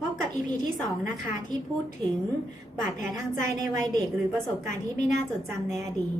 พบกับ EP ที่ 2 นะคะ ที่พูดถึงบาดแผลทางใจในวัยเด็ก หรือประสบการณ์ที่ไม่น่าจดจำในอดีต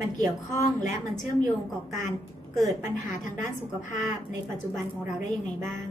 มันเกี่ยวข้องและมันเชื่อมโยงกับการเกิดปัญหาทางด้านสุขภาพ ในปัจจุบันของเราได้ยังไงบ้าง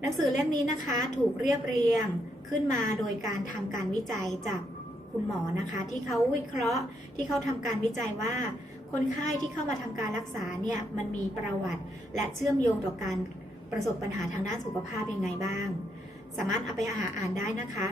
หนังสือเล่มนี้นะคะถูกเรียบเรียงขึ้นมาโดยการทำการวิจัยจากคุณหมอนะคะ ที่เขาวิเคราะห์ที่เขาทำการวิจัยว่า คนไข้ที่เข้ามาทำการรักษาเนี่ยมันมีประวัติ และเชื่อมโยงต่อการประสบปัญหาทางด้านสุขภาพยังไงบ้าง สามารถเอาไปหาอ่านได้นะคะ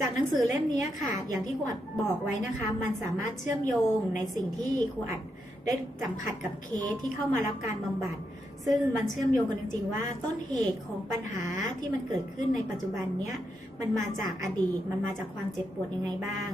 จากหนังสือเล่มนี้ค่ะ อย่างที่ครูอัดบอกไว้นะคะ มันสามารถเชื่อมโยงในสิ่งที่ครูอัดได้สัมผัสกับเคสที่เข้ามารับการบำบัด ซึ่งมันเชื่อมโยงกันจริง ๆ ว่าต้นเหตุของปัญหาที่มันเกิดขึ้นในปัจจุบันเนี้ยมันมาจากอดีต มันมาจากความเจ็บปวดยังไงบ้าง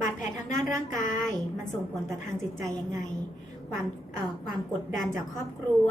บาดแผลทางด้านร่างกาย มันส่งผลต่อทางจิตใจยังไง ความความกดดันจากครอบครัว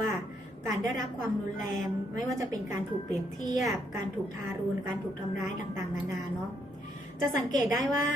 การได้รับความรุนแรง ไม่ว่าจะเป็นการถูกเปรียบเทียบ การถูกทารุณ การถูกทำร้ายต่างๆ นานาเนาะ จะสังเกตได้ว่า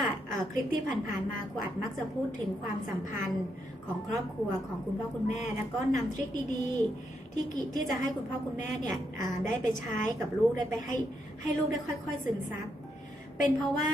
คลิปที่ผ่านๆมาครูอัดมักจะพูดถึงความสัมพันธ์ของครอบครัวของคุณพ่อคุณแม่ แล้วก็นำทริคดีๆ ที่ที่จะให้คุณพ่อคุณแม่เนี่ยได้ไปใช้กับลูกได้ไปให้ให้ลูกได้ค่อย ๆ ซึมซับ เป็นเพราะว่า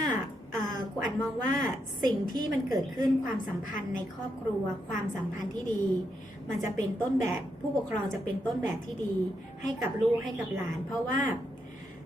เอ่อครูอัดมองว่าสิ่งที่มันเกิดขึ้นความสัมพันธ์ในครอบครัว ความสัมพันธ์ที่ดี มันจะเป็นต้นแบบผู้ปกครองจะเป็นต้นแบบที่ดี ให้กับลูกให้กับหลาน เพราะว่า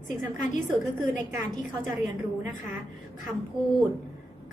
สิ่งสำคัญที่สุดก็คือในการที่เขาจะเรียนรู้นะคะคำพูด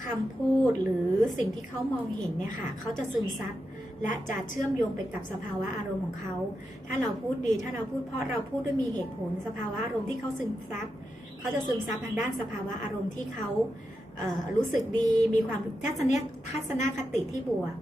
คำพูดหรือสิ่งที่เขามองเห็นเนี่ยค่ะเขาจะซึมซับและจะเชื่อมโยงไปกับสภาวะอารมณ์ของเขา ถ้าเราพูดดี ถ้าเราพูดเพราะเราพูดด้วยมีเหตุผล สภาวะอารมณ์ที่เขาซึมซับเขาจะซึมซับทางด้านสภาวะอารมณ์ที่เขารู้สึกดี มีความทัศนทัศนคติที่บวก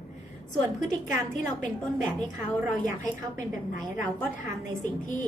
ส่วนพฤติกรรมที่เราเป็นต้นแบบให้เขา เราอยากให้เขาเป็นแบบไหน เราก็ทำในสิ่งที่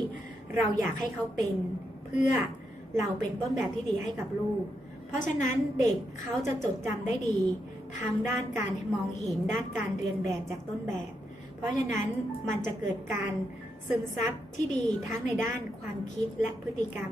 เราอยากให้เขาเป็น เพื่อเราเป็นต้นแบบที่ดีให้กับลูก เพราะฉะนั้นเด็กเขาจะจดจำได้ดีทางด้านการมองเห็นด้านการเรียนแบบจากต้นแบบ เพราะฉะนั้นมันจะเกิดการซึมซับที่ดีทั้งในด้านความคิดและพฤติกรรม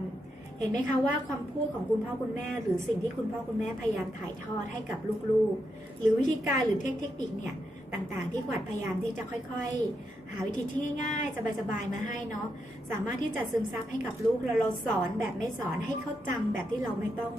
เห็นไหมคะว่าความพูดของคุณพ่อคุณแม่ หรือสิ่งที่คุณพ่อคุณแม่พยายามถ่ายทอดให้กับลูกๆ หรือวิธีการหรือเทคนิคเนี่ยต่างๆ ที่ขวัดพยายามที่จะค่อยๆ หาวิธีที่ง่ายๆสบายๆมาให้เนาะสามารถที่จะซึมซับให้กับลูกแล้วเราสอนแบบไม่สอนให้เขาจำแบบที่เราไม่ต้อง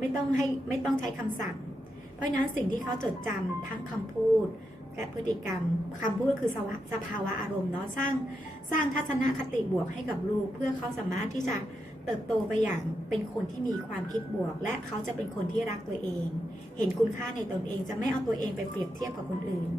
ไม่ต้องให้ไม่ต้องใช้คำสั่ง เพราะนั้นสิ่งที่เขาจดจำทั้งคำพูดและพฤติกรรมคำพูดก็คือสภาภาวะอารมณ์เนาะสร้างสร้างทัศนคติบวกให้กับลูก เพื่อเขาสามารถที่จะเติบโตไปอย่างเป็นคนที่มีความคิดบวก และเขาจะเป็นคนที่รักตัวเอง เห็นคุณค่าในตนเองจะไม่เอาตัวเองไปเปรียบเทียบกับคนอื่น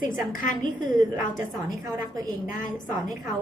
สิ่งสำคัญที่คือเราจะสอนให้เขารักตัวเองได้ สอนให้เขา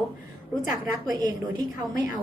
รู้จักรักตัวเองโดยที่เขาไม่เอา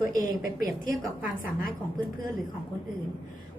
ตัวเองไปเปรียบเทียบกับความสามารถของเพื่อนๆ หรือของคนอื่น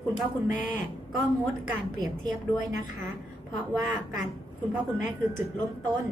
คุณพ่อคุณแม่ก็งดการเปรียบเทียบด้วยนะคะ เพราะว่าการคุณพ่อคุณแม่คือจุดเริ่มต้น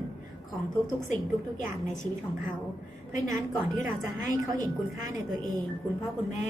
ของทุกๆ สิ่งทุก ๆ อย่างในชีวิตของเขา เพราะนั้นก่อนที่เราจะให้เขาเห็นคุณค่าในตัวเอง คุณพ่อคุณแม่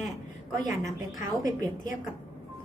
ก็อย่านำไปเขาไปเปรียบเทียบกับ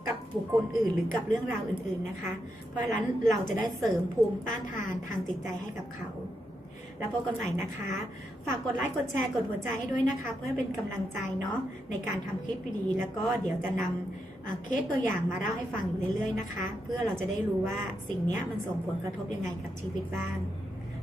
กับบุคคลอื่น หรือกับเรื่องราวอื่น ๆนะคะ เพราะฉะนั้นเราจะได้เสริมภูมิต้านทานทางจิตใจให้กับเขา แล้วพบกันใหม่นะคะ ฝากกดไลค์กดแชร์กดหัวใจให้ด้วยนะคะ เพื่อเป็นกำลังใจเนาะในการทำคลิปดีๆแล้วก็เดี๋ยวจะนำเอ่อเคสตัวอย่างมาเล่าให้ฟังอยู่เรื่อยๆนะคะ เพื่อเราจะได้รู้ว่าสิ่งนี้มันส่งผลกระทบยังไงกับชีวิตบ้าง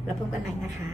แล้วพบกันใหม่นะคะ